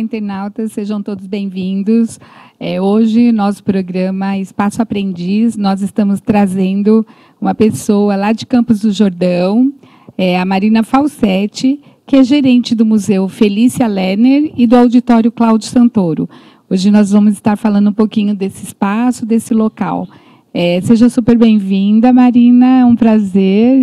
Internautas, sejam todos bem-vindos. É, hoje, nosso programa Espaço Aprendiz, nós estamos trazendo uma pessoa lá de Campos do Jordão, é, a Marina Falsetti, que é gerente do Museu Felícia Lerner e do Auditório Cláudio Santoro. Hoje nós vamos estar falando um pouquinho desse espaço, desse local. É, seja super bem-vinda, Marina. É um prazer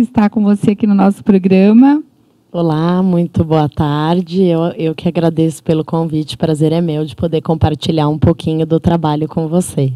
estar com você aqui no nosso programa. Olá, muito boa tarde. Eu, eu que agradeço pelo convite. Prazer é meu de poder compartilhar um pouquinho do trabalho com vocês.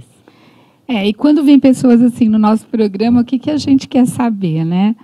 É, e quando vem pessoas assim no nosso programa, o que, que a gente quer saber, né?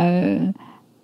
Uh,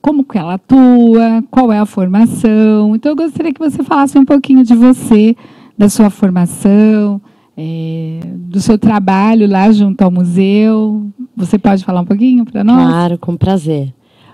como que ela atua, qual é a formação. Então, eu gostaria que você falasse um pouquinho de você, da sua formação, é, do seu trabalho lá junto ao museu. Você pode falar um pouquinho para nós? Claro, com prazer.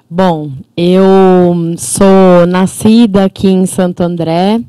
Bom, eu sou nascida aqui em Santo André,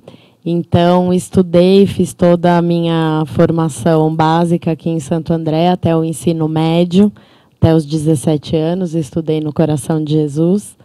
então estudei, fiz toda a minha formação básica aqui em Santo André até o ensino médio, até os 17 anos, estudei no Coração de Jesus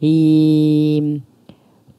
e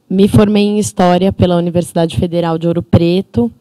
me formei em História pela Universidade Federal de Ouro Preto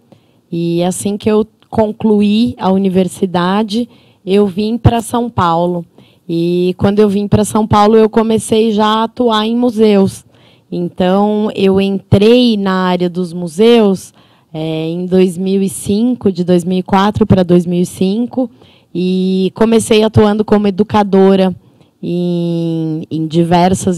e assim que eu concluí a universidade, eu vim para São Paulo. E quando eu vim para São Paulo, eu comecei já a atuar em museus. Então, eu entrei na área dos museus é, em 2005, de 2004 para 2005, e comecei atuando como educadora em, em diversas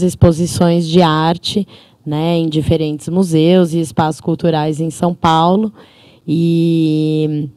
exposições de arte, né, em diferentes museus e espaços culturais em São Paulo. E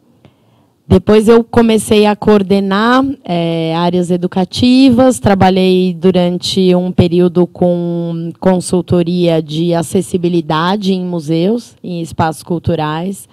depois eu comecei a coordenar é, áreas educativas, trabalhei durante um período com consultoria de acessibilidade em museus, em espaços culturais.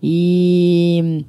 E,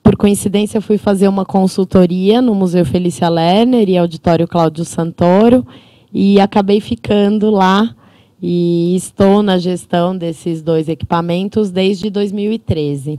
por coincidência, fui fazer uma consultoria no Museu Felícia Lerner e Auditório Cláudio Santoro, e acabei ficando lá e estou na gestão desses dois equipamentos desde 2013.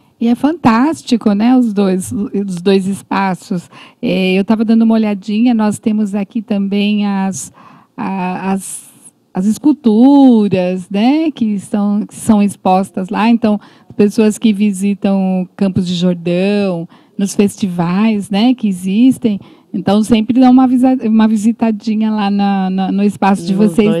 E é fantástico, né, os dois, os dois espaços. É, eu estava dando uma olhadinha, nós temos aqui também as, as, as esculturas, né, que são, que são expostas lá. Então, pessoas que visitam Campos de Jordão, nos festivais, né, que existem, então, sempre dá uma, uma visitadinha lá na, na, no espaço de vocês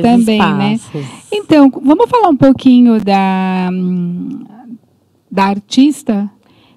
também, né? espaços. né? Então, vamos falar um pouquinho da, da artista?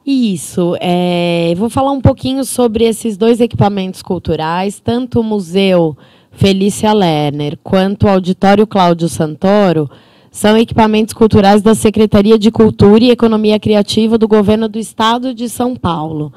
Isso. É, vou falar um pouquinho sobre esses dois equipamentos culturais, tanto o Museu Felícia Lerner quanto o Auditório Cláudio Santoro, são equipamentos culturais da Secretaria de Cultura e Economia Criativa do Governo do Estado de São Paulo.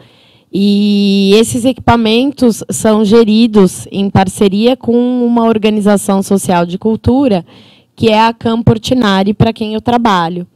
E esses equipamentos são geridos em parceria com uma organização social de cultura, que é a Campo Ortinari, para quem eu trabalho.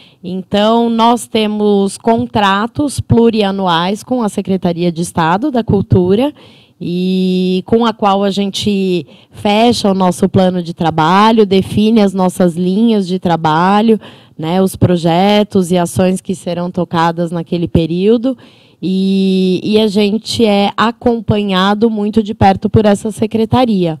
Então, nós temos contratos plurianuais com a Secretaria de Estado da Cultura e com a qual a gente fecha o nosso plano de trabalho, define as nossas linhas de trabalho, né, os projetos e ações que serão tocadas naquele período. E, e a gente é acompanhado muito de perto por essa secretaria.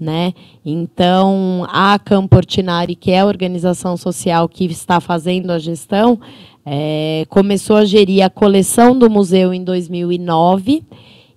Né? Então, a Campo Ortinari, que é a organização social que está fazendo a gestão, é, começou a gerir a coleção do museu em 2009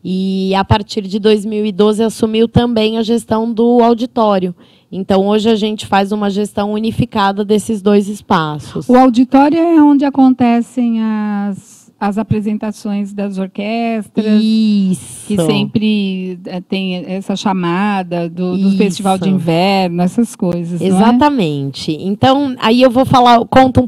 e, a partir de 2012, assumiu também a gestão do auditório. Então, hoje a gente faz uma gestão unificada desses dois espaços. O auditório é onde acontecem as as apresentações das orquestras. Isso. Que sempre eh, tem essa chamada do, do Festival de Inverno, essas coisas. É? Exatamente. É? Então, aí eu vou falar, conta um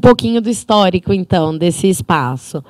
pouquinho do histórico, então, desse espaço.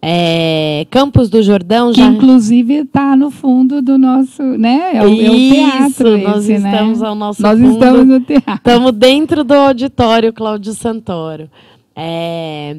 É, Campos do Jordão que já... inclusive está no fundo do nosso, né? É o, Isso, é o teatro. Nós esse, né? estamos né? ao nosso Nós fundo, estamos no teatro. Estamos dentro do auditório Cláudio Santoro. É,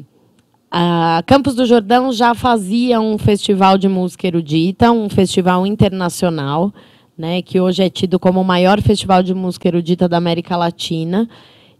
a Campos do Jordão já fazia um festival de música erudita, um festival internacional, né, que hoje é tido como o maior festival de música erudita da América Latina.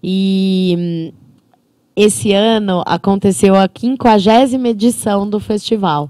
E hum, esse ano aconteceu a 50 edição do festival.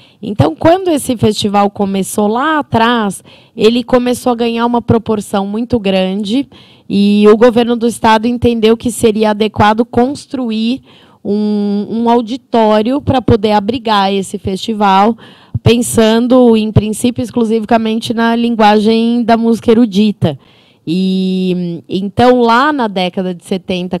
Então, quando esse festival começou lá atrás, ele começou a ganhar uma proporção muito grande e o governo do estado entendeu que seria adequado construir um, um auditório para poder abrigar esse festival, pensando, em princípio, exclusivamente na linguagem da música erudita. E então lá na década de 70,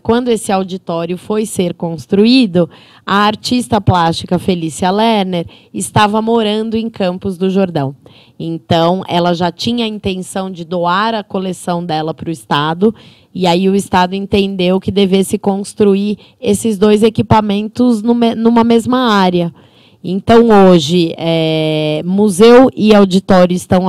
quando esse auditório foi ser construído, a artista plástica Felícia Lerner estava morando em Campos do Jordão. Então ela já tinha a intenção de doar a coleção dela para o estado, e aí o estado entendeu que devesse construir esses dois equipamentos numa mesma área. Então, hoje, é, museu e auditório estão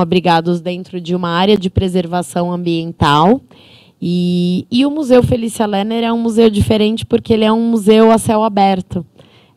abrigados dentro de uma área de preservação ambiental. E, e o Museu Felícia Lerner é um museu diferente porque ele é um museu a céu aberto.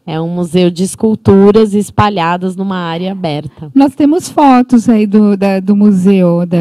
É um museu de esculturas espalhadas numa área aberta. Nós temos fotos aí do, da, do museu, da,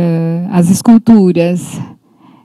as esculturas.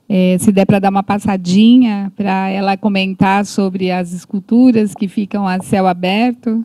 É, se der para dar uma passadinha para ela comentar sobre as esculturas que ficam a céu aberto.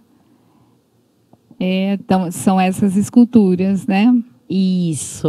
É, então, são essas esculturas, né? Isso.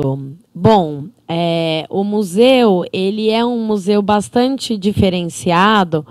Bom, é, o museu ele é um museu bastante diferenciado,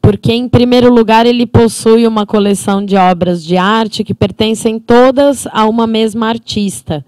porque em primeiro lugar ele possui uma coleção de obras de arte que pertencem todas a uma mesma artista,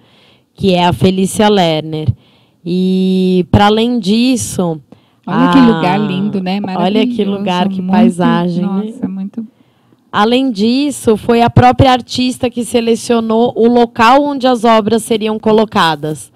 que é a Felícia Lerner. E para além disso, olha a... que lugar lindo, né? Olha que lugar, que muito, paisagem. Nossa, Além disso, foi a própria artista que selecionou o local onde as obras seriam colocadas.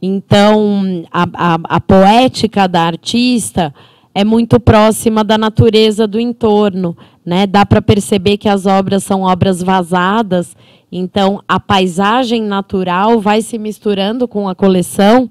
Então, a, a, a poética da artista é muito próxima da natureza do entorno. Né? Dá para perceber que as obras são obras vazadas, então a paisagem natural vai se misturando com a coleção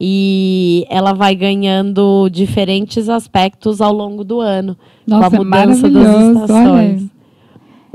e ela vai ganhando diferentes aspectos ao longo do ano, Nossa, com a mudança das estações. Olha.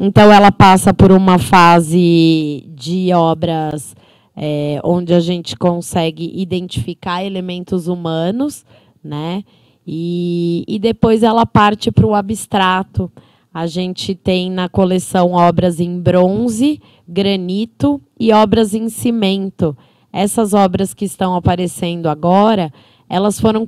Então, ela passa por uma fase de obras é, onde a gente consegue identificar elementos humanos, né? E, e depois ela parte para o abstrato. A gente tem na coleção obras em bronze, granito e obras em cimento. Essas obras que estão aparecendo agora, elas foram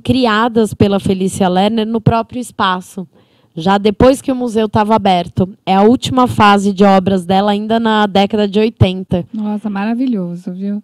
criadas pela Felícia Lerner no próprio espaço já depois que o museu estava aberto. É a última fase de obras dela, ainda na década de 80. Nossa, maravilhoso, viu?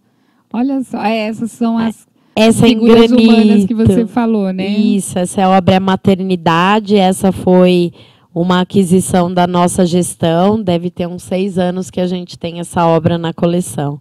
Olha só, é, essas são as essa é figuras humanas que você falou, né? Isso, essa é a obra Maternidade, essa foi uma aquisição da nossa gestão, deve ter uns seis anos que a gente tem essa obra na coleção,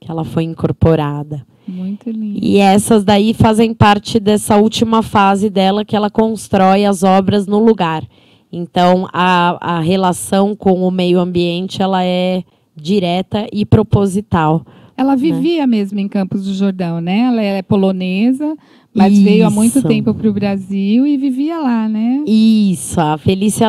que ela foi incorporada. Muito lindo. E essas daí fazem parte dessa última fase dela, que ela constrói as obras no lugar. Então, a, a relação com o meio ambiente ela é direta e proposital. Ela né? vivia né? mesmo em Campos do Jordão, né? Ela é polonesa, mas Isso. veio há muito tempo para o Brasil e vivia lá, né? Isso. A Felícia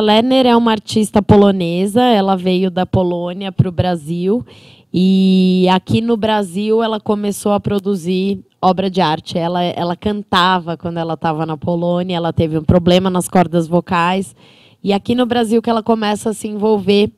Lerner é uma artista polonesa. Ela veio da Polônia para o Brasil e aqui no Brasil ela começou a produzir obra de arte. Ela, ela cantava quando ela estava na Polônia, ela teve um problema nas cordas vocais. E aqui no Brasil que ela começa a se envolver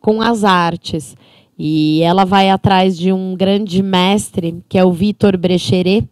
com as artes. E ela vai atrás de um grande mestre, que é o Vitor Brecheret.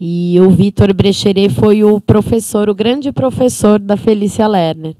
E o Vitor Brecheret foi o professor, o grande professor da Felícia Lerner.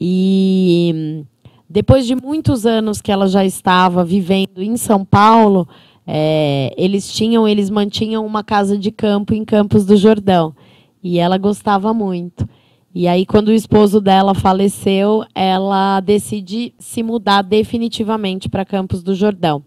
E depois de muitos anos que ela já estava vivendo em São Paulo, é, eles tinham, eles mantinham uma casa de campo em Campos do Jordão. E ela gostava muito. E aí, quando o esposo dela faleceu, ela decide se mudar definitivamente para Campos do Jordão.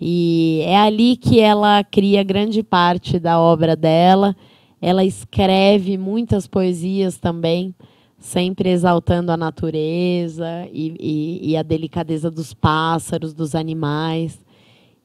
E é ali que ela cria grande parte da obra dela. Ela escreve muitas poesias também sempre exaltando a natureza e, e, e, a delicadeza dos pássaros, dos animais.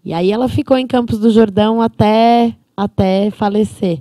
E aí ela ficou em Campos do Jordão até, até falecer.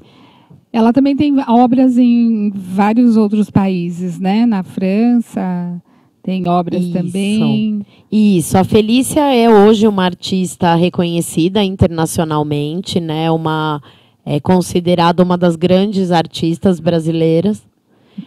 Ela também tem obras em vários outros países, né? Na França, tem obras Isso. também. Isso. A Felícia é hoje uma artista reconhecida internacionalmente, né? Uma é considerada uma das grandes artistas brasileiras.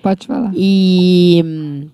Pode falar. E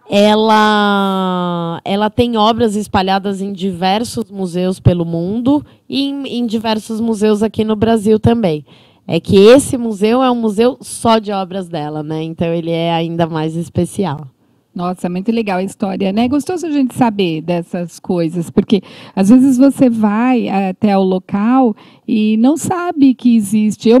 ela, ela tem obras espalhadas em diversos museus pelo mundo e em, em diversos museus aqui no Brasil também. É que esse museu é um museu só de obras dela, né? Então ele é ainda mais especial. Nossa, muito legal a história, né? É gostoso a gente saber dessas coisas, porque às vezes você vai até o local e não sabe que existe. Eu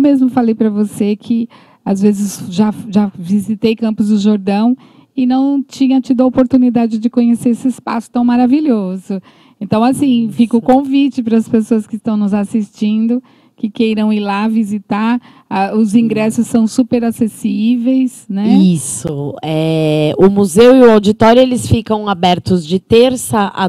mesmo falei para você que às vezes já, já visitei Campos do Jordão e não tinha tido a oportunidade de conhecer esse espaço tão maravilhoso. Então, assim, fica o convite para as pessoas que estão nos assistindo que queiram ir lá visitar. Ah, os ingressos são super acessíveis, né? Isso. É, o museu e o auditório eles ficam abertos de terça a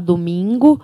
domingo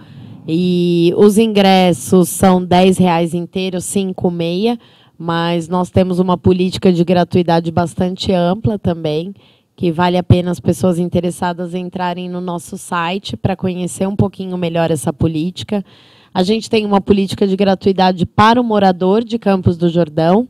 e os ingressos são R$ reais inteiros, cinco meia, mas nós temos uma política de gratuidade bastante ampla também, que vale a pena as pessoas interessadas entrarem no nosso site para conhecer um pouquinho melhor essa política. A gente tem uma política de gratuidade para o morador de Campos do Jordão,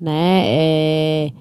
né? É,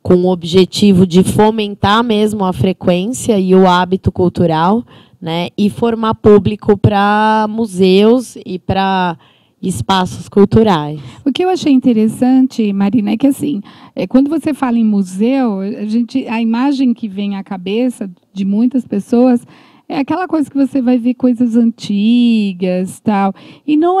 com o objetivo de fomentar mesmo a frequência e o hábito cultural, né? E formar público para museus e para espaços culturais. O que eu achei interessante, Marina, é que assim, é, quando você fala em museu, a, gente, a imagem que vem à cabeça de muitas pessoas é aquela coisa que você vai ver coisas antigas, tal. E não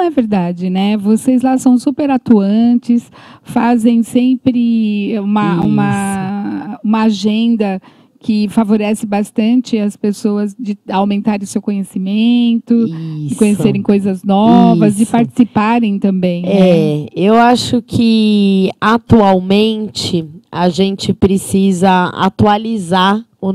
é verdade, né? Vocês lá são super atuantes, fazem sempre uma, uma, uma agenda que favorece bastante as pessoas de aumentarem o seu conhecimento, de conhecerem coisas novas, Isso. de participarem também. Né? É, eu acho que atualmente a gente precisa atualizar o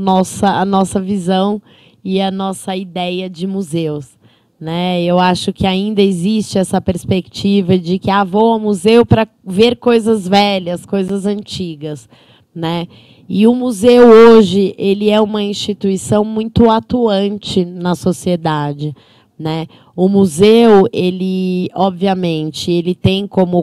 nossa, a nossa visão e a nossa ideia de museus. Né? Eu acho que ainda existe essa perspectiva de que ah, vou ao museu para ver coisas velhas, coisas antigas. Né? E o museu hoje ele é uma instituição muito atuante na sociedade. Né? O museu, ele, obviamente, ele tem como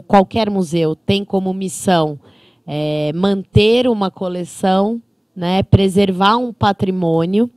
qualquer museu tem como missão é, manter uma coleção, né? preservar um patrimônio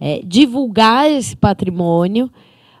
é, divulgar esse patrimônio,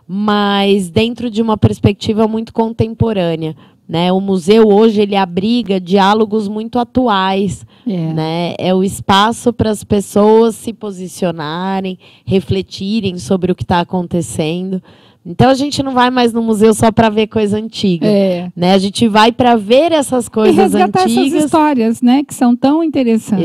mas dentro de uma perspectiva muito contemporânea. Né? O museu hoje ele abriga diálogos muito atuais. É, né? é o espaço para as pessoas se posicionarem, refletirem sobre o que está acontecendo. Então a gente não vai mais no museu só para ver coisa antiga, é. né? A gente vai para ver essas coisas e resgatar antigas, essas histórias, né, que são tão interessantes.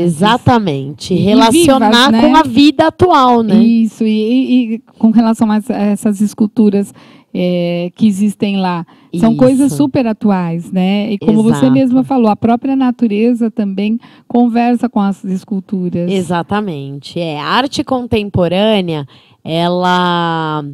Exatamente, e relacionar vivas, né? com a vida atual, né? Isso e, e com relação a essas esculturas é, que existem lá. São Isso. coisas super atuais, né? E como Exato. você mesma falou, a própria natureza também conversa com as esculturas. Exatamente. É, a arte contemporânea, ela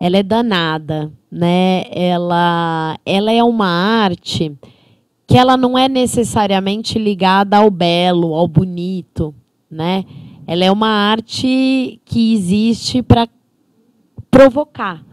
ela é danada, né? Ela, ela é uma arte que ela não é necessariamente ligada ao belo, ao bonito, né? Ela é uma arte que existe para provocar,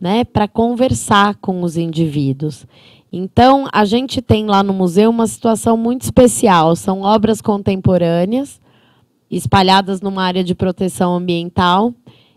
né? Para conversar com os indivíduos. Então, a gente tem lá no museu uma situação muito especial. São obras contemporâneas espalhadas numa área de proteção ambiental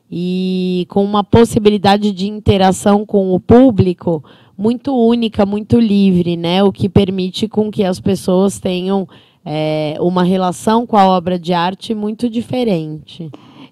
e com uma possibilidade de interação com o público muito única, muito livre, né? O que permite com que as pessoas tenham é, uma relação com a obra de arte muito diferente.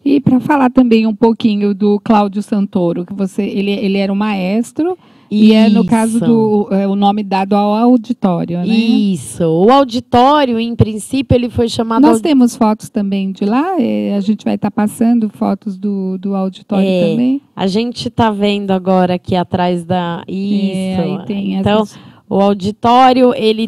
E para falar também um pouquinho do Cláudio Santoro, que você, ele, ele era um maestro e é, no caso, do, é, o nome dado ao auditório, né? Isso. O auditório, em princípio, ele foi chamado... Nós temos fotos também de lá? É, a gente vai estar tá passando fotos do, do auditório é, também? A gente está vendo agora aqui atrás da... É, Isso. então, essas... o auditório, ele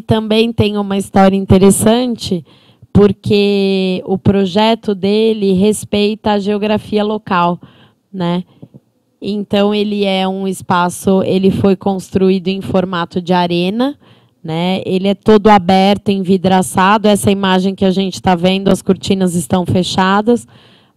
também tem uma história interessante, porque o projeto dele respeita a geografia local, né? Então ele é um espaço, ele foi construído em formato de arena, né? Ele é todo aberto, envidraçado. Essa imagem que a gente está vendo, as cortinas estão fechadas,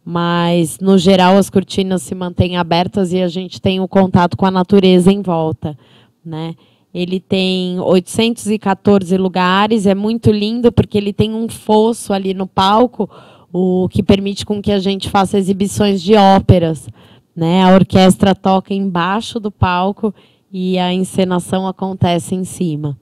mas no geral as cortinas se mantêm abertas e a gente tem o contato com a natureza em volta, né? Ele tem 814 lugares, é muito lindo porque ele tem um fosso ali no palco o que permite com que a gente faça exibições de óperas. Né? A orquestra toca embaixo do palco e a encenação acontece em cima.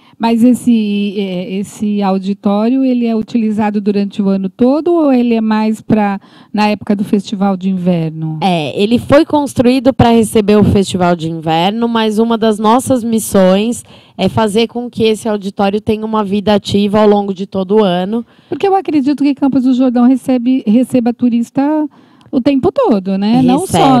Mas esse, é, esse auditório ele é utilizado durante o ano todo ou ele é mais para na época do festival de inverno? É, ele foi construído para receber o festival de inverno, mas uma das nossas missões é fazer com que esse auditório tenha uma vida ativa ao longo de todo o ano. Porque eu acredito que Campos do Jordão recebe, receba turista o tempo todo, né? Recebe. Não só,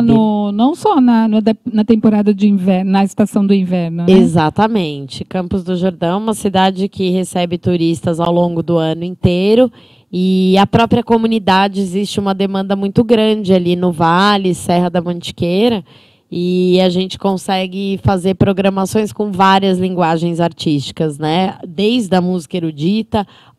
no, não só na, na temporada de inverno, na estação do inverno. Né? Exatamente. Campos do Jordão é uma cidade que recebe turistas ao longo do ano inteiro. E a própria comunidade existe uma demanda muito grande ali no Vale, Serra da Mantiqueira. E a gente consegue fazer programações com várias linguagens artísticas, né? Desde a música erudita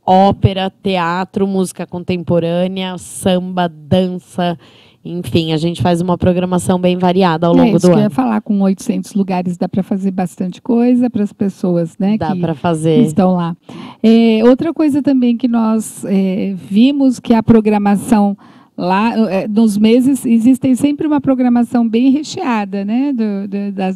ópera, teatro, música contemporânea, samba, dança. Enfim, a gente faz uma programação bem variada ao é, longo isso do que ano. Eu ia falar, com 800 lugares dá para fazer bastante coisa para as pessoas, né? Dá para fazer. Que estão lá. É, outra coisa também que nós é, vimos que a programação Lá, é, nos meses, existem sempre uma programação bem recheada, né? Do, do, das,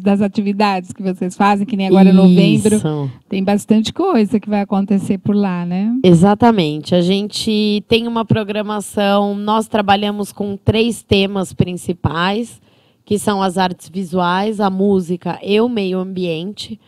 das, atividades que vocês fazem, que nem agora em novembro. Tem bastante coisa que vai acontecer por lá, né? Exatamente. A gente tem uma programação, nós trabalhamos com três temas principais, que são as artes visuais, a música e o meio ambiente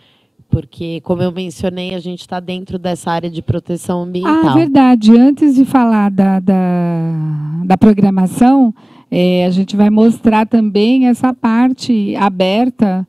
porque, como eu mencionei, a gente está dentro dessa área de proteção ambiental. Ah, verdade. Antes de falar da, da, da programação, é, a gente vai mostrar também essa parte aberta,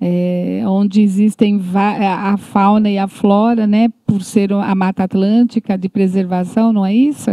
é, onde existem a fauna e a flora, né, por ser a Mata Atlântica de preservação, não é isso?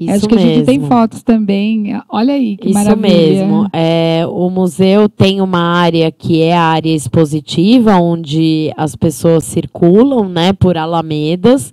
Isso Acho que mesmo. a gente tem fotos também. Olha aí, que Isso maravilha. mesmo. É, o museu tem uma área que é a área expositiva, onde as pessoas circulam né, por alamedas.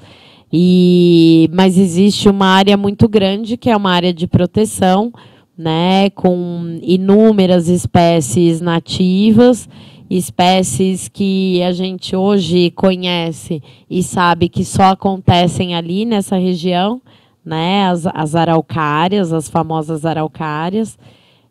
E, mas existe uma área muito grande, que é uma área de proteção, né, com inúmeras espécies nativas espécies que a gente hoje conhece e sabe que só acontecem ali nessa região né, as, as araucárias, as famosas araucárias.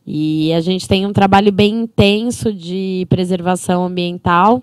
E a gente tem um trabalho bem intenso de preservação ambiental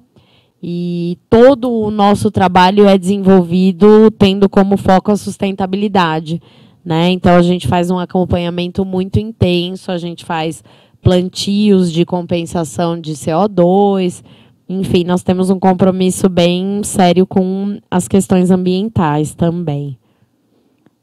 e todo o nosso trabalho é desenvolvido tendo como foco a sustentabilidade. Né? Então a gente faz um acompanhamento muito intenso, a gente faz plantios de compensação de CO2, enfim, nós temos um compromisso bem sério com as questões ambientais também.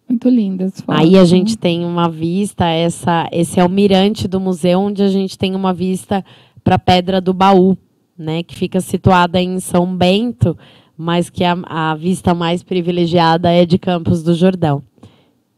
Muito lindas. Aí a gente tem uma vista, essa, esse é o mirante do museu, onde a gente tem uma vista para a Pedra do Baú, né, que fica situada em São Bento, mas que a, a vista mais privilegiada é de Campos do Jordão.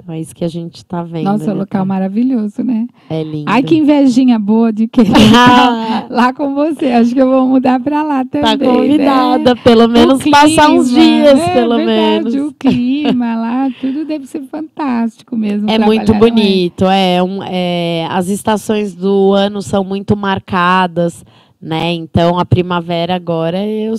Então é isso que a gente está vendo. Nossa, né? local maravilhoso, né? É lindo. Ai, que invejinha boa de querer lá com você. Acho que eu vou mudar para lá tá também. Tá convidada, né? pelo menos clima, passar uns dias, é, pelo verdade, menos. O clima lá, tudo deve ser fantástico mesmo. É muito bonito. É, um, é, as estações do ano são muito marcadas. Né? Então a primavera agora eu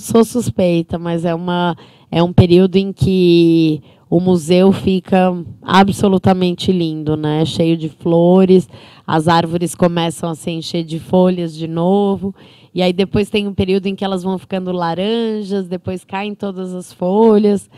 sou suspeita, mas é uma é um período em que o museu fica absolutamente lindo, né? Cheio de flores, as árvores começam a se encher de folhas de novo. E aí depois tem um período em que elas vão ficando laranjas, depois caem todas as folhas.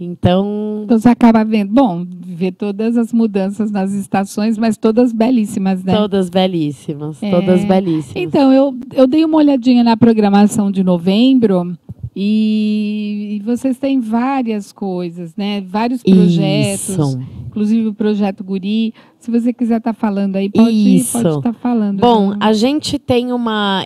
Então. Então você acaba vendo, bom, ver todas as mudanças nas estações, mas todas belíssimas, né? Todas belíssimas, é. todas belíssimas. Então, eu, eu dei uma olhadinha na programação de novembro e, e, vocês têm várias coisas, né? Vários projetos, Isso. inclusive o projeto Guri. Se você quiser estar tá falando aí, pode estar tá falando. Bom, a gente tem uma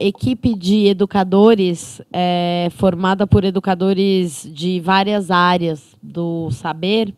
equipe de educadores é, formada por educadores de várias áreas do saber.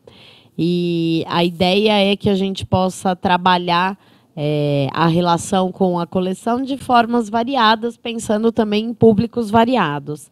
E a ideia é que a gente possa trabalhar é, a relação com a coleção de formas variadas, pensando também em públicos variados.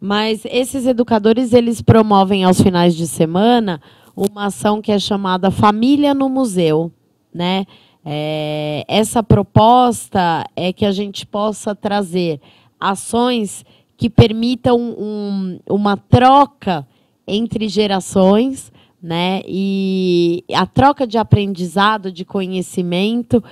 Mas esses educadores eles promovem aos finais de semana uma ação que é chamada Família no Museu, né? É, essa proposta é que a gente possa trazer ações que permitam um, uma troca entre gerações, né? E a troca de aprendizado, de conhecimento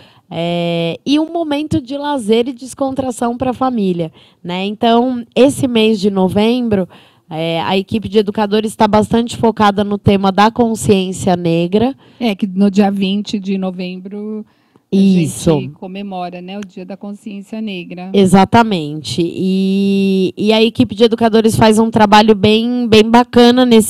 é, e um momento de lazer e descontração para a família, né? Então, esse mês de novembro, é, a equipe de educadores está bastante focada no tema da consciência negra. É, que no dia 20 de novembro a Isso. gente comemora né, o Dia da Consciência Negra. Exatamente. E, e a equipe de educadores faz um trabalho bem, bem bacana nesse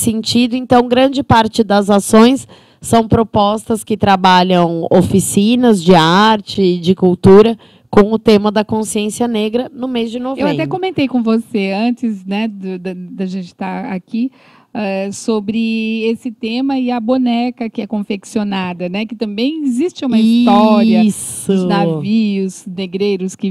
sentido. Então, grande parte das ações são propostas que trabalham oficinas de arte, de cultura, com o tema da consciência negra no mês de novembro. Eu até comentei com você antes né, da gente estar aqui eh, sobre esse tema e a boneca que é confeccionada, né? Que também existe uma história Isso. dos navios negreiros que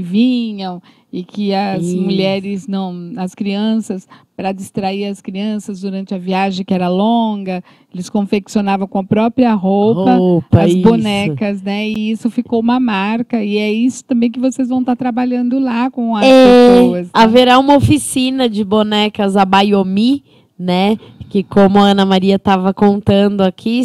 vinham e que as Isso. mulheres não, as crianças, para distrair as crianças durante a viagem que era longa, eles confeccionavam com a própria roupa Roupa, as isso. bonecas, né? E isso ficou uma marca e é isso também que vocês vão estar trabalhando lá com as É, pessoas. né? haverá uma oficina de bonecas Abayomi, né? Que como a Ana Maria estava contando aqui,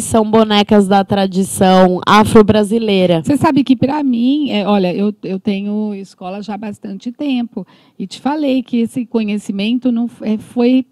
são bonecas da tradição afro-brasileira. Você sabe que para mim, é, olha, eu, eu tenho escola já há bastante tempo e te falei que esse conhecimento não é, foi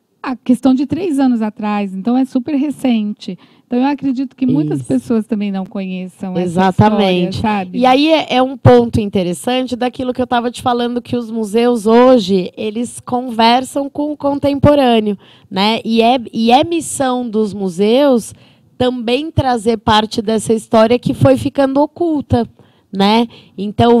a questão de três anos atrás, então é super recente. Então eu acredito que muitas Isso. pessoas também não conheçam essa Exatamente. história, sabe? E aí é, é um ponto interessante daquilo que eu estava te falando que os museus hoje eles conversam com o contemporâneo, né? E é, e é missão dos museus também trazer parte dessa história que foi ficando oculta, né? Então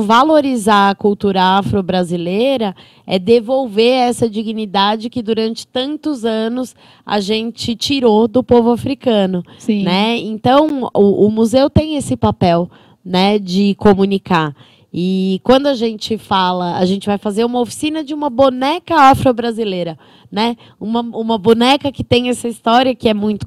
valorizar a cultura afro-brasileira é devolver essa dignidade que durante tantos anos a gente tirou do povo africano Sim. né? Então, o, o museu tem esse papel, né, de comunicar. E quando a gente fala, a gente vai fazer uma oficina de uma boneca afro-brasileira, né? Uma, uma boneca que tem essa história que é muito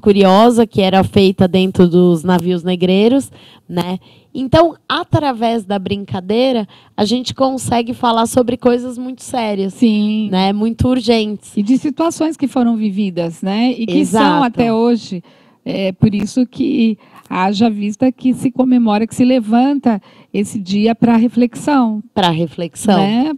curiosa, que era feita dentro dos navios negreiros, né? Então, através da brincadeira, a gente consegue falar sobre coisas muito sérias, Sim. né? Muito urgentes. E de situações que foram vividas, né? E que são Exato. até hoje. É por isso que haja vista que se comemora, que se levanta esse dia para reflexão. Para reflexão. né?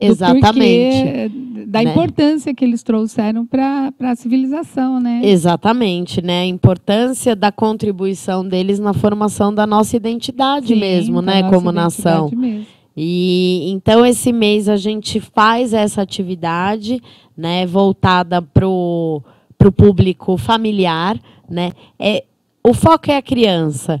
Exatamente. porquê, da Né? importância que eles trouxeram para a civilização, né? Exatamente, né? A importância da contribuição deles na formação da nossa identidade Sim, mesmo, né, como nação. mesmo. E então esse mês a gente faz essa atividade, né, voltada pro pro público familiar, né? É o foco é a criança,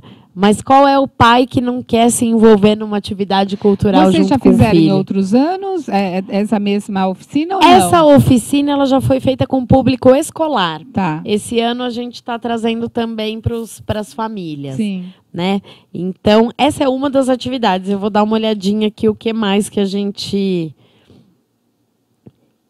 mas qual é o pai que não quer se envolver numa atividade cultural Vocês junto já fizeram em outros anos é, é, essa mesma oficina ou Essa não? oficina ela já foi feita com público escolar. Tá, Esse ano a gente está trazendo também para as famílias, sim. né? Então, essa é uma das atividades. Eu vou dar uma olhadinha aqui o que mais que a gente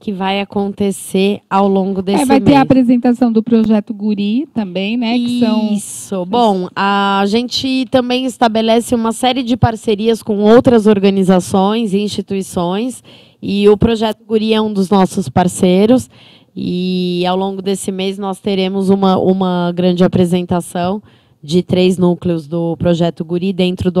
que vai acontecer ao longo desse É, vai ter mês. a apresentação do projeto Guri também, né? Que são Isso. Bom, a gente também estabelece uma série de parcerias com outras organizações e instituições. E o Projeto Guri é um dos nossos parceiros. E ao longo desse mês nós teremos uma, uma grande apresentação de três núcleos do Projeto Guri dentro do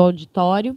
auditório.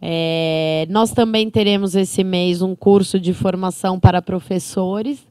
É, nós também teremos esse mês um curso de formação para professores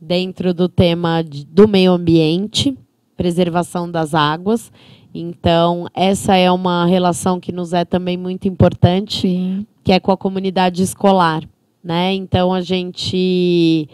dentro do tema de- do meio ambiente, preservação das águas. Então, essa é uma relação que nos é também muito importante, sim. que é com a comunidade escolar. Né? Então, a gente,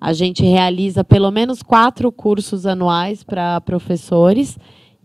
a gente realiza pelo menos quatro cursos anuais para professores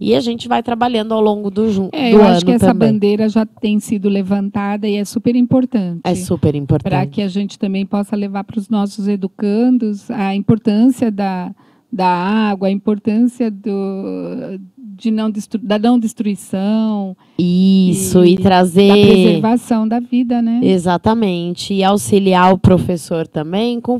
e a gente vai trabalhando ao longo do, jun- É, do eu ano acho que essa também. bandeira já tem sido levantada e é super importante. É super para importante. que a gente também possa levar para os nossos educandos a importância da, da água, a importância do, de não da não destruição, Isso, e, e trazer. da preservação da vida, né? Exatamente. E auxiliar o professor também com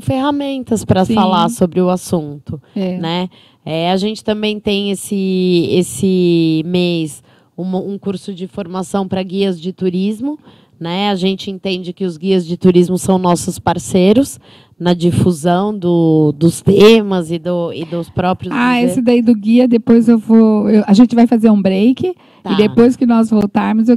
ferramentas para falar sobre o assunto. É. Né? É, a gente também tem esse, esse mês uma- um curso de formação para guias de turismo. Né? A gente entende que os guias de turismo são nossos parceiros, na difusão do, dos temas e, do, e dos próprios. Ah, esse daí do guia, depois eu vou. Eu, a gente vai fazer um break. Tá. E depois que nós voltarmos, eu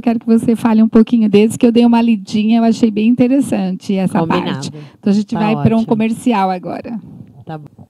quero que você fale um pouquinho desse, que eu dei uma lidinha, eu achei bem interessante essa Combinado. parte. Então a gente tá vai para um comercial agora. Tá bom.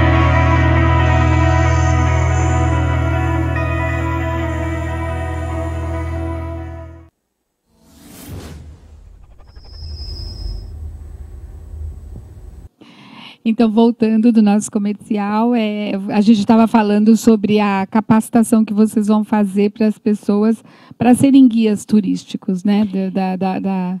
Então, voltando do nosso comercial, é, a gente estava falando sobre a capacitação que vocês vão fazer para as pessoas para serem guias turísticos, né? Da, da, da...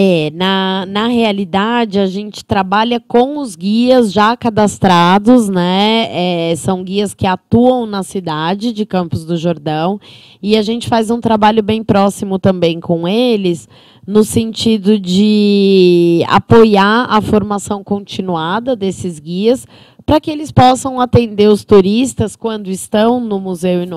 É, na, na realidade, a gente trabalha com os guias já cadastrados, né? É, são guias que atuam na cidade de Campos do Jordão e a gente faz um trabalho bem próximo também com eles no sentido de apoiar a formação continuada desses guias, para que eles possam atender os turistas quando estão no museu e no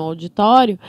auditório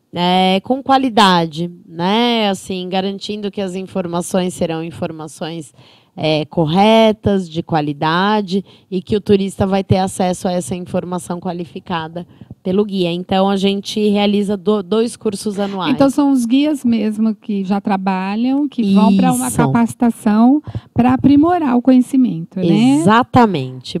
é, com qualidade, né? Assim, garantindo que as informações serão informações é, corretas, de qualidade, e que o turista vai ter acesso a essa informação qualificada pelo guia. Então, a gente realiza do, dois cursos anuais. Então, são os guias mesmo que já trabalham, que Isso. vão para uma capacitação para aprimorar o conhecimento, né? Exatamente,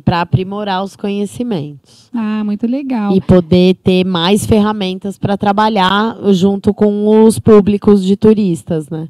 para aprimorar os conhecimentos. Ah, muito legal. E poder ter mais ferramentas para trabalhar junto com os públicos de turistas, né?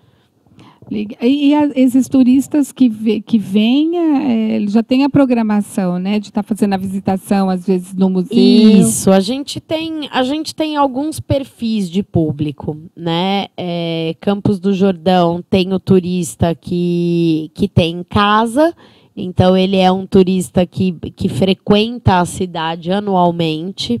E, a, esses turistas que, vê, que vêm, é, já tem a programação, né? De estar tá fazendo a visitação, às vezes, no museu. Isso, a gente tem, a gente tem alguns perfis de público, né? É, Campos do Jordão tem o turista que, que tem casa, então ele é um turista que, que frequenta a cidade anualmente.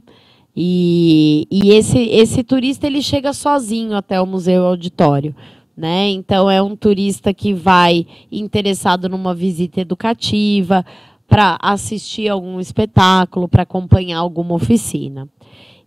E, e esse, esse turista ele chega sozinho até o museu auditório. Né? Então é um turista que vai interessado numa visita educativa, para assistir algum espetáculo, para acompanhar alguma oficina.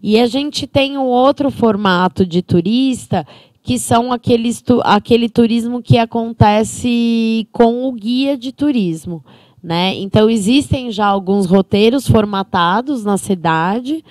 E a gente tem um outro formato de turista que são aqueles aquele turismo que acontece com o guia de turismo. Né? Então existem já alguns roteiros formatados na cidade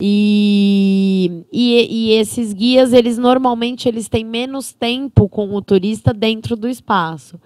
e, e, e, esses guias, eles normalmente eles têm menos tempo com o turista dentro do espaço.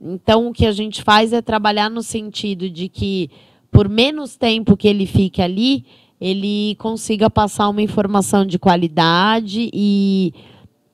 Então, o que a gente faz é trabalhar no sentido de que, por menos tempo que ele fique ali, ele consiga passar uma informação de qualidade e,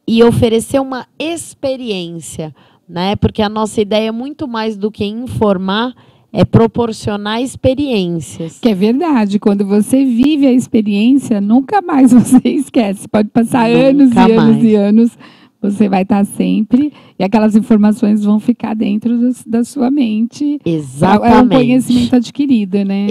e oferecer uma experiência. Né? Porque a nossa ideia é muito mais do que informar, é proporcionar experiências. Que é verdade. Quando você vive a experiência, nunca mais você esquece. Pode passar nunca anos e mais. anos e anos. Você vai estar sempre e aquelas informações vão ficar dentro do, da sua mente. Exatamente. É um conhecimento adquirido, né?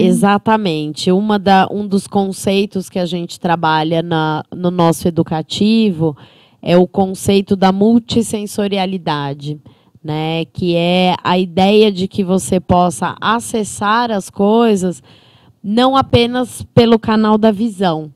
Exatamente. Uma da, um dos conceitos que a gente trabalha na, no nosso educativo é o conceito da multissensorialidade né? Que é a ideia de que você possa acessar as coisas não apenas pelo canal da visão,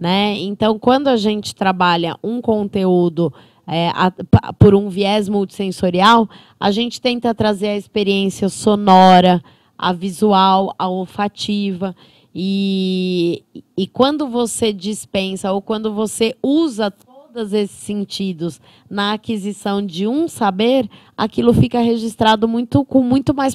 né? Então, quando a gente trabalha um conteúdo é, a, por um viés multissensorial, a gente tenta trazer a experiência sonora, a visual, a olfativa. E, e quando você dispensa ou quando você usa todos esses sentidos na aquisição de um saber, aquilo fica registrado muito com muito mais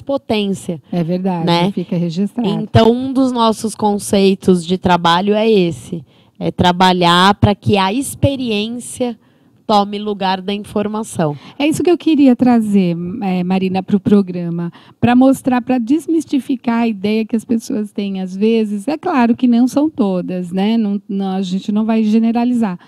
potência. É verdade, né? fica registrado. Então, um dos nossos conceitos de trabalho é esse: é trabalhar para que a experiência tome lugar da informação. É isso que eu queria trazer, é, Marina, para o programa, para mostrar, para desmistificar a ideia que as pessoas têm às vezes. É claro que não são todas, né? Não, não, a gente não vai generalizar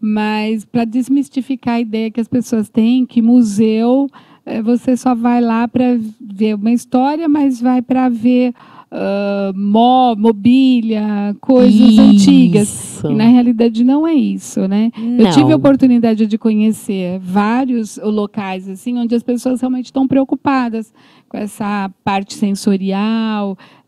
mas para desmistificar a ideia que as pessoas têm que museu é, você só vai lá para ver uma história, mas vai para ver uh, mó, mobília, coisas isso. antigas. E na realidade não é isso, né? Não. Eu tive a oportunidade de conhecer vários locais assim onde as pessoas realmente estão preocupadas com essa parte sensorial,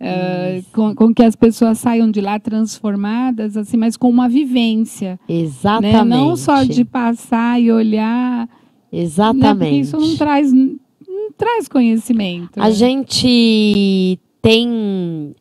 uh, com, com, que as pessoas saiam de lá transformadas, assim, mas com uma vivência. Exatamente. Né? Não só de passar e olhar. Exatamente. Né? Porque isso não traz, não traz conhecimento. A né? gente tem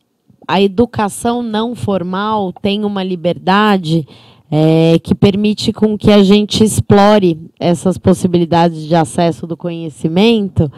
a educação não formal tem uma liberdade é, que permite com que a gente explore essas possibilidades de acesso do conhecimento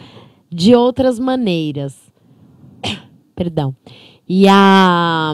de outras maneiras. Perdão. E a,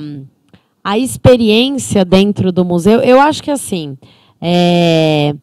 a experiência dentro do museu, eu acho que assim, é,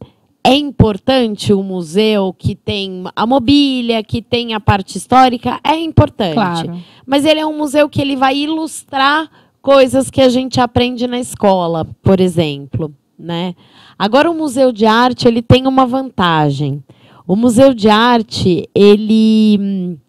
é importante o museu que tem a mobília, que tem a parte histórica, é importante. Claro. Mas ele é um museu que ele vai ilustrar coisas que a gente aprende na escola, por exemplo, né? Agora o museu de arte, ele tem uma vantagem. O museu de arte, ele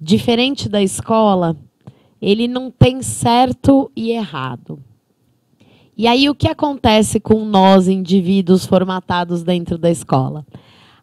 diferente da escola, ele não tem certo e errado. E aí o que acontece com nós, indivíduos formatados dentro da escola?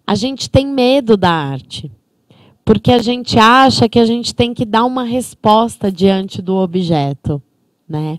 A gente tem medo da arte, porque a gente acha que a gente tem que dar uma resposta diante do objeto, né?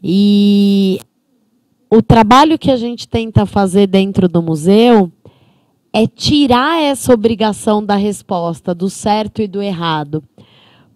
E o trabalho que a gente tenta fazer dentro do museu é tirar essa obrigação da resposta, do certo e do errado.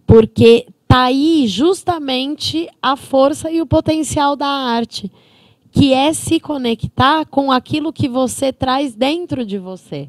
Porque Está aí justamente a força e o potencial da arte, que é se conectar com aquilo que você traz dentro de você.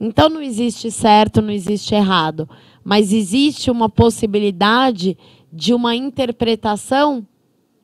Então não existe certo, não existe errado, mas existe uma possibilidade de uma interpretação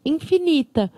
infinita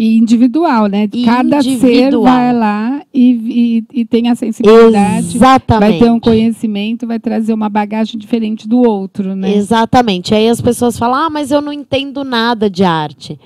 e individual, né? Cada individual. ser vai lá e, e, e, tem a sensibilidade, Exatamente. vai ter um conhecimento, vai trazer uma bagagem diferente do outro, né? Exatamente. Aí as pessoas falam: "Ah, mas eu não entendo nada de arte".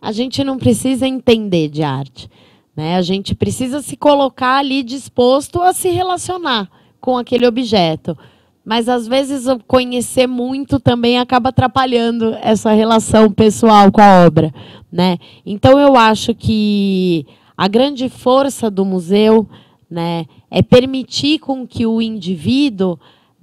A gente não precisa entender de arte, né? A gente precisa se colocar ali disposto a se relacionar com aquele objeto. Mas às vezes conhecer muito também acaba atrapalhando essa relação pessoal com a obra, né? Então eu acho que a grande força do museu, né, é permitir com que o indivíduo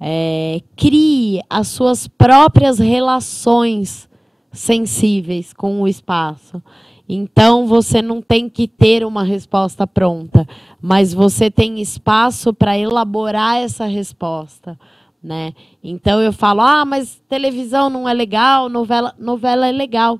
é, crie as suas próprias relações sensíveis com o espaço. Então você não tem que ter uma resposta pronta, mas você tem espaço para elaborar essa resposta né? Então eu falo, ah, mas televisão não é legal, novela, novela é legal.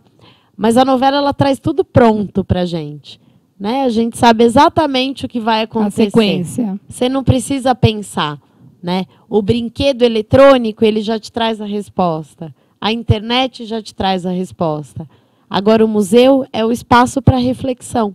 Mas a novela ela traz tudo pronto para gente. Né? A gente sabe exatamente o que vai acontecer. A sequência. Você não precisa pensar. Né? O brinquedo eletrônico ele já te traz a resposta. A internet já te traz a resposta. Agora o museu é o espaço para reflexão.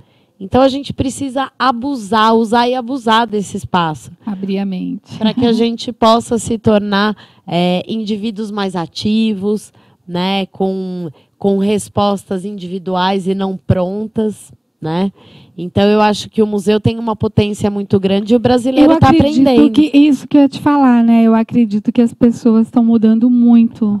Então a gente precisa abusar, usar e abusar desse espaço. Abrir a mente. Para que a gente possa se tornar é, indivíduos mais ativos, né, com, com respostas individuais e não prontas. Né? Então eu acho que o museu tem uma potência muito grande e o brasileiro está aprendendo. Que isso que eu ia te falar, né? Eu acredito que as pessoas estão mudando muito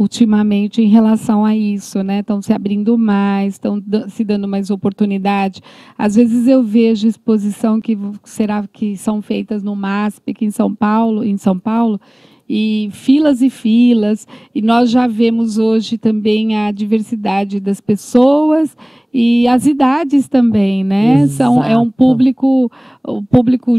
ultimamente em relação a isso, né? Estão se abrindo mais, estão se dando mais oportunidade. Às vezes eu vejo exposição que será que são feitas no MASP aqui em São Paulo, em São Paulo, e filas e filas, e nós já vemos hoje também a diversidade das pessoas e as idades também, né? São é um público, o público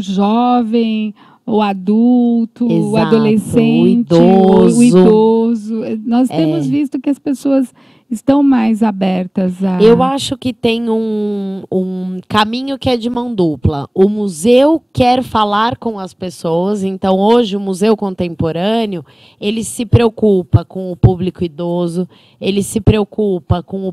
jovem, o adulto, Exato, o adolescente, o idoso. O idoso. Nós é. temos visto que as pessoas estão mais abertas a. Eu acho que tem um, um caminho que é de mão dupla. O museu quer falar com as pessoas, então hoje o Museu Contemporâneo ele se preocupa com o público idoso, ele se preocupa com o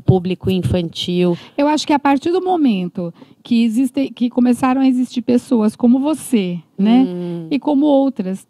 público infantil. Eu acho que a partir do momento que existe, que começaram a existir pessoas como você, né, hum. e como outras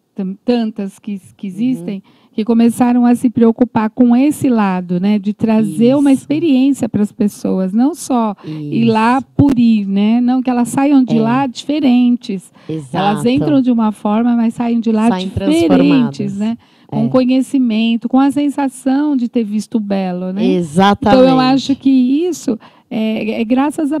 tantas que, que existem, uhum. que começaram a se preocupar com esse lado, né? De trazer Isso. uma experiência para as pessoas, não só Isso. ir lá por ir, né? Não que elas saiam de é. lá diferentes. Exato. Elas entram de uma forma, mas saem de lá saem diferentes, né? Com é. conhecimento, com a sensação de ter visto o belo, né? Exatamente. Então eu acho que isso é, é graças a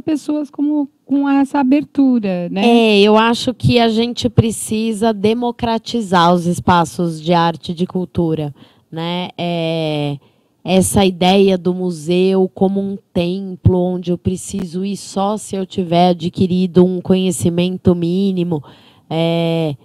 pessoas como com essa abertura, né? É, eu acho que a gente precisa democratizar os espaços de arte e de cultura, né? É, essa ideia do museu como um templo onde eu preciso ir só se eu tiver adquirido um conhecimento mínimo, é,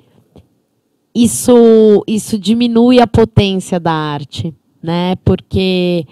isso, isso diminui a potência da arte, né? Porque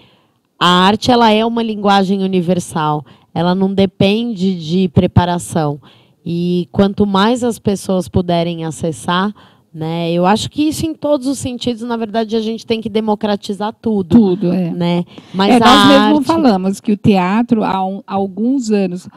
a arte ela é uma linguagem universal, ela não depende de preparação. E quanto mais as pessoas puderem acessar, né, eu acho que isso em todos os sentidos, na verdade, a gente tem que democratizar tudo. Tudo, é. Né? Mas é, nós arte... mesmo falamos que o teatro, há, um, há alguns anos,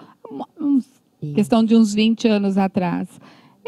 questão de uns 20 anos atrás,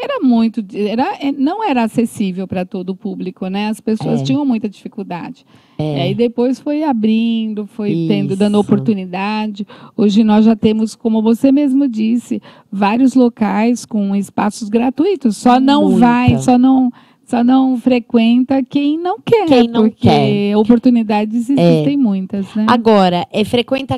era muito era é, não era acessível para todo o público né as pessoas é. tinham muita dificuldade é. e aí depois foi abrindo foi Isso. tendo dando oportunidade hoje nós já temos como você mesmo disse vários locais com espaços gratuitos só não Muita. vai só não só não frequenta quem não quer. Quem não porque quer. oportunidades existem é. muitas, né? Agora, é frequenta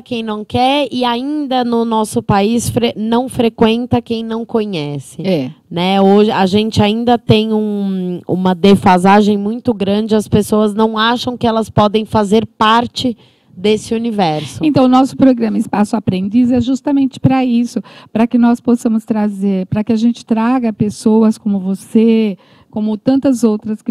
quem não quer e ainda no nosso país fre não frequenta quem não conhece. É. Né? Hoje a gente ainda tem um, uma defasagem muito grande, as pessoas não acham que elas podem fazer parte desse universo. Então, o nosso programa Espaço Aprendiz é justamente para isso, para que nós possamos trazer, para que a gente traga pessoas como você, como tantas outras que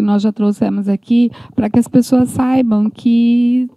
nós já trouxemos aqui, para que as pessoas saibam que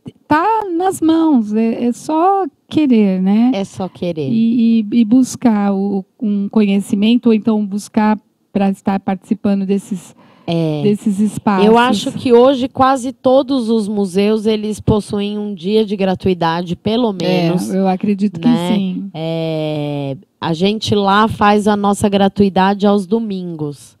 está nas mãos, é, é, só querer, né? É só querer. E, e, e buscar o, um conhecimento, ou então buscar para estar participando desses, é, desses espaços. Eu acho que hoje quase todos os museus eles possuem um dia de gratuidade, pelo é, menos. É, eu acredito que né? sim. É, a gente lá faz a nossa gratuidade aos domingos.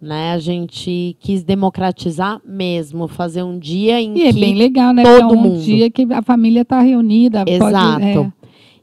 Né? A gente quis democratizar mesmo, fazer um dia em e é que é bem legal, né? todo é um mundo. dia que a família está reunida. Exato. Pode, é.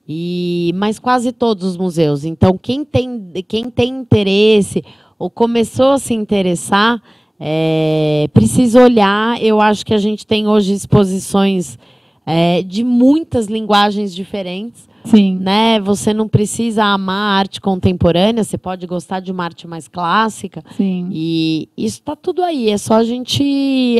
E mas quase todos os museus. Então quem tem quem tem interesse ou começou a se interessar é, precisa olhar. Eu acho que a gente tem hoje exposições é, de muitas linguagens diferentes. Sim. Né? Você não precisa amar a arte contemporânea, você pode gostar de uma arte mais clássica. Sim. E isso está tudo aí, é só a gente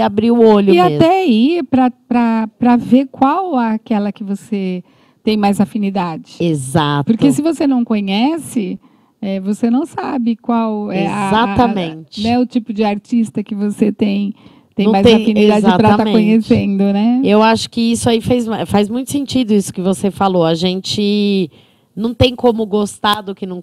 abrir o olho e mesmo. até ir para ver qual é aquela que você tem mais afinidade. Exato. Porque se você não conhece, é, você não sabe qual é Exatamente. A, a, né, o tipo de artista que você tem tem não mais tem, afinidade para estar tá conhecendo, né? Eu acho que isso aí fez, faz muito sentido isso que você falou. A gente não tem como gostar do que não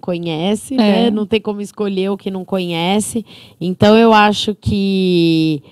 conhece, né? é. né? Não tem como escolher o que não conhece. Então eu acho que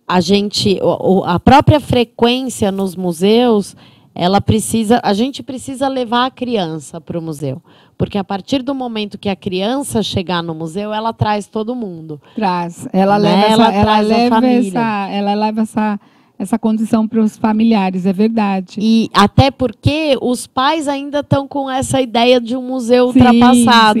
a gente, a própria frequência nos museus, ela precisa, a gente precisa levar a criança para o museu. Porque a partir do momento que a criança chegar no museu, ela traz todo mundo. Traz. Ela né? leva, essa, ela, ela leva essa, ela leva essa, essa condição para os familiares, é verdade. E até porque os pais ainda estão com essa ideia de um museu sim, ultrapassado.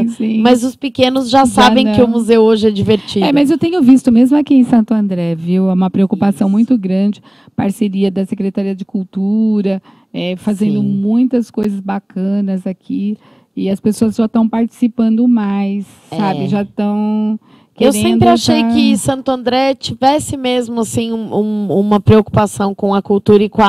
Sim, sim. Mas os pequenos já, já sabem não. que o museu hoje é divertido. É, mas eu tenho visto, mesmo aqui em Santo André, viu? É uma preocupação Isso. muito grande. Parceria da Secretaria de Cultura, é, fazendo muitas coisas bacanas aqui. E as pessoas já estão participando mais, é. sabe? Já estão. Eu sempre achei que Santo André tivesse mesmo assim um, um, uma preocupação com a cultura e com a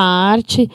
arte.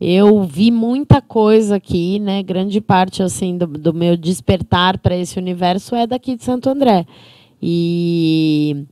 Eu vi muita coisa aqui, né? Grande parte assim do, do meu despertar para esse universo é daqui de Santo André. E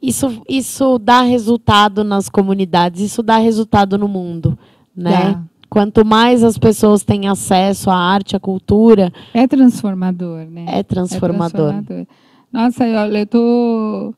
isso, isso dá resultado nas comunidades, isso dá resultado no mundo, né? Quanto mais as pessoas têm acesso à arte, à cultura. É transformador, né? É transformador. É transformador. Nossa, olha, eu tô,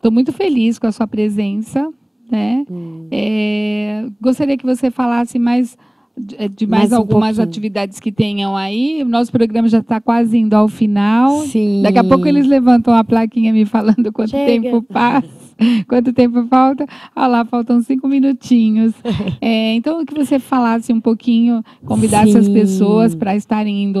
tô muito feliz com a sua presença, né? Hum. É, gostaria que você falasse mais de, de mais, mais um algumas pouquinho. atividades que tenham aí. O nosso programa já está quase indo ao final. Sim. Daqui a pouco eles levantam a plaquinha me falando quanto Chega. tempo passa. Quanto tempo falta? Olha lá, faltam cinco minutinhos. É, então, que você falasse um pouquinho, convidasse Sim. as pessoas para estarem indo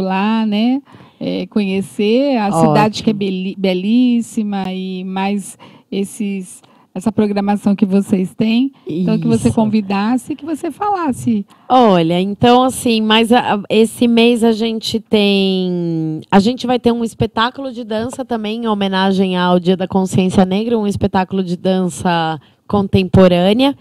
lá, né? É, conhecer a Ótimo. cidade que é belíssima e mais esses essa programação que vocês têm. Isso. Então, que você convidasse que você falasse. Olha, então, assim, mas a, esse mês a gente tem. A gente vai ter um espetáculo de dança também, em homenagem ao Dia da Consciência Negra, um espetáculo de dança contemporânea,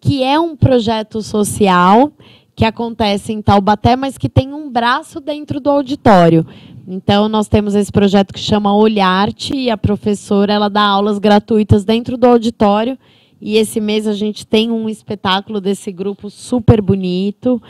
que é um projeto social que acontece em Taubaté, mas que tem um braço dentro do auditório. Então, nós temos esse projeto que chama Olharte, e a professora ela dá aulas gratuitas dentro do auditório. E esse mês a gente tem um espetáculo desse grupo super bonito.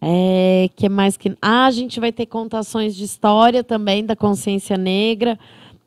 É, que mais que. Ah, a gente vai ter contações de história também da consciência negra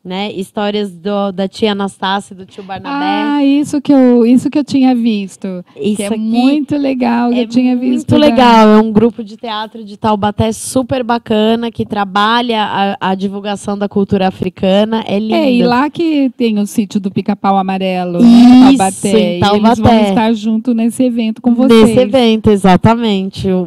né? Histórias do, da tia Anastácia e do tio Barnabé. Ah, isso que eu, isso que eu tinha visto. Isso é muito legal, é eu tinha visto. Muito legal, é um grupo de teatro de Taubaté super bacana que trabalha a, a divulgação da cultura africana. É lindo. É, e lá que tem o sítio do Pica-Pau Amarelo, né, isso, Taubaté. Taubaté. eles vão estar junto nesse evento com vocês. Nesse evento, exatamente, o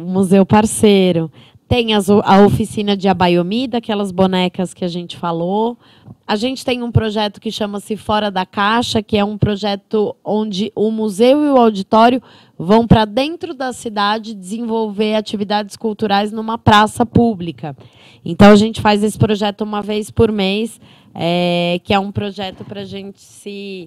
museu parceiro. Tem as, a oficina de Abayomi, daquelas bonecas que a gente falou. A gente tem um projeto que chama-se Fora da Caixa, que é um projeto onde o museu e o auditório vão para dentro da cidade desenvolver atividades culturais numa praça pública. Então, a gente faz esse projeto uma vez por mês. É, que é um projeto para a gente se.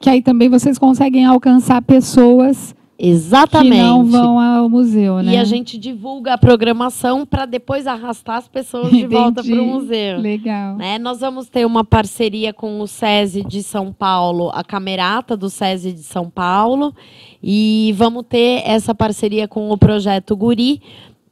Que aí também vocês conseguem alcançar pessoas Exatamente. Que não vão ao museu, né? E a gente divulga a programação para depois arrastar as pessoas de volta para o museu. Legal. Né? Nós vamos ter uma parceria com o SESI de São Paulo, a Camerata do SESI de São Paulo, e vamos ter essa parceria com o projeto Guri,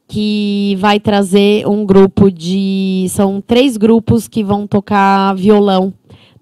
que vai trazer um grupo de. São três grupos que vão tocar violão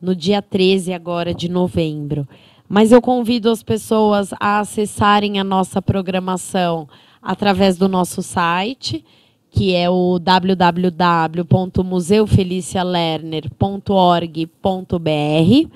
no dia 13 agora de novembro. Mas eu convido as pessoas a acessarem a nossa programação através do nosso site, que é o www.museufelicialerner.org.br.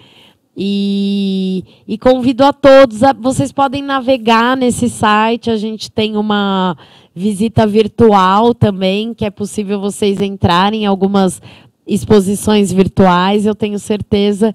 E, e, convido a todos, a, vocês podem navegar nesse site, a gente tem uma visita virtual também, que é possível vocês entrarem em algumas exposições virtuais. Eu tenho certeza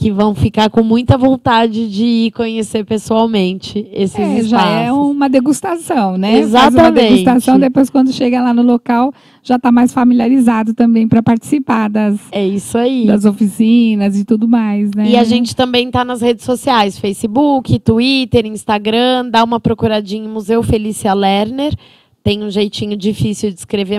que vão ficar com muita vontade de ir conhecer pessoalmente esses é, espaços. Já é uma degustação, né? Exatamente. Faz uma degustação, depois quando chega lá no local, já está mais familiarizado também para participar das, é isso aí. das oficinas e tudo mais, né? E a gente também está nas redes sociais, Facebook, Twitter, Instagram, dá uma procuradinha em Museu Felícia Lerner tem um jeitinho difícil de escrever,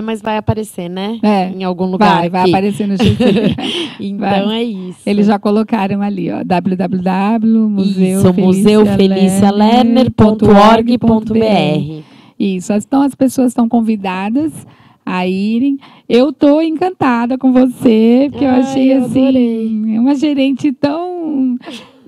mas vai aparecer, né? É, em algum lugar. Vai, vai aparecer no jeito. então vai. é isso. Eles já colocaram ali, ó, www.museufelicialerner.org.br. Isso, então as pessoas estão convidadas a irem. Eu estou encantada com você, porque Ai, eu achei eu assim, uma gerente tão,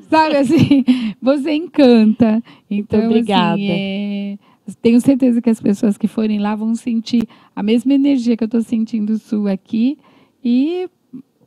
sabe assim, você encanta. Então, Muito obrigada. Assim, é tenho certeza que as pessoas que forem lá vão sentir a mesma energia que eu estou sentindo sua aqui. E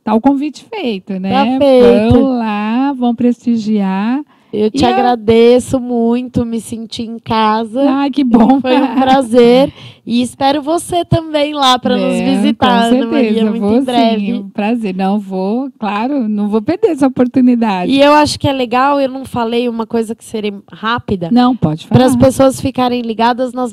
tá o convite feito, né? Tá feito. Vão lá, vão prestigiar. Eu te e agradeço eu... muito, me senti em casa. Ai, que bom. Foi um prazer. e espero você também lá para nos é, visitar, com certeza, Maria, muito vou, em breve. Sim, prazer. Não vou, claro, não vou perder essa oportunidade. E eu acho que é legal, eu não falei uma coisa que seria rápida. Não, pode falar. Para as pessoas ficarem ligadas nas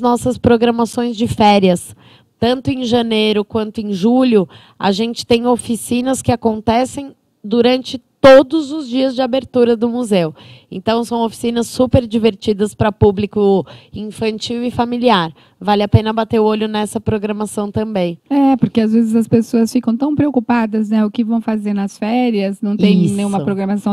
nossas programações de férias tanto em janeiro quanto em julho, a gente tem oficinas que acontecem durante todos os dias de abertura do museu. Então, são oficinas super divertidas para público infantil e familiar. Vale a pena bater o olho nessa programação também. É, porque às vezes as pessoas ficam tão preocupadas, né? O que vão fazer nas férias, não tem isso. nenhuma programação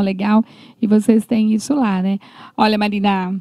legal, e vocês têm isso lá, né? Olha, Marina,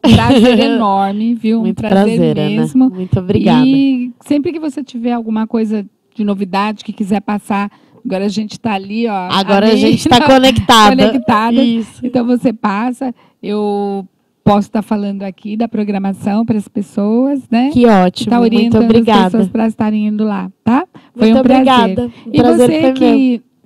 prazer enorme, viu? Muito um prazer, prazer mesmo. Ana. Muito obrigada. E sempre que você tiver alguma coisa de novidade que quiser passar Agora a gente está ali, ó. Agora ali, a gente está conectada. conectada. Isso. Então você passa. Eu posso estar falando aqui da programação para as pessoas, né? Que ótimo. Tá Muito obrigada. as pessoas para estarem indo lá, tá? Foi Muito um prazer. obrigada. Um e prazer você que meu.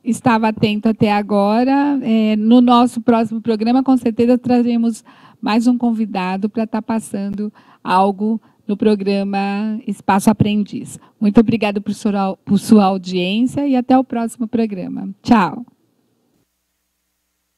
estava atento até agora, é, no nosso próximo programa, com certeza traremos mais um convidado para estar passando algo no programa Espaço Aprendiz. Muito obrigada por sua, por sua audiência e até o próximo programa. Tchau.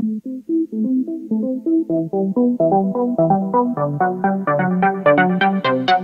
Thank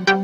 you.